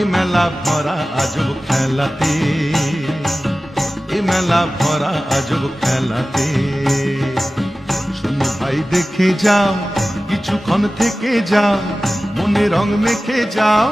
এ মেলা ভরা আজব খেলাতে এ মেলা ভরা আজব খেলাতে। শোনো ভাই, দেখে যাও, কিছুক্ষণ থেকে যাও, মনে রং মেখে যাও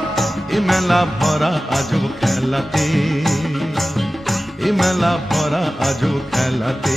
এ মেলা ভরা আজব খেলাতে এ মেলা ভরা আজব খেলাতে।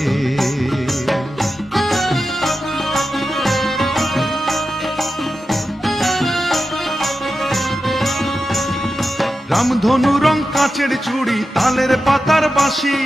রামধনু রং কাচের চুড়ি, তালের পাতার বাঁশি।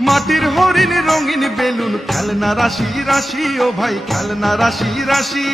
মাটির হরিণ রঙিন বেলুন, খেলনা রাশি রাশি, ও ভাই, খেলনা রাশি রাশি।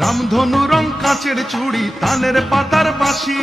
রামধনু রং কাচের চুড়ি, তালের পাতার বাঁশি।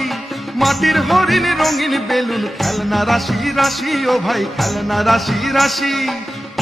মাটির হরিণ রঙিন বেলুন, খেলনা রাশি রাশি, ও ভাই, খেলনা রাশি রাশি।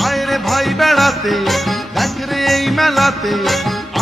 আয় রে ভাই, বেড়াতে, দেখ রে এই মেলাতে।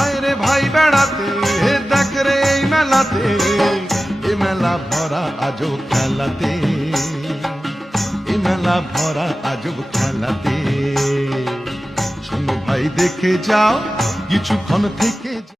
আয় রে ভাই বেড়াতে, হে দেখ রে এই মেলাতে, এ মেলা ভরা আজব খেলাতে, এ মেলা ভরা আজব খেলাতে। শোনো ভাই, দেখে যাও, কিছুক্ষণ থেকে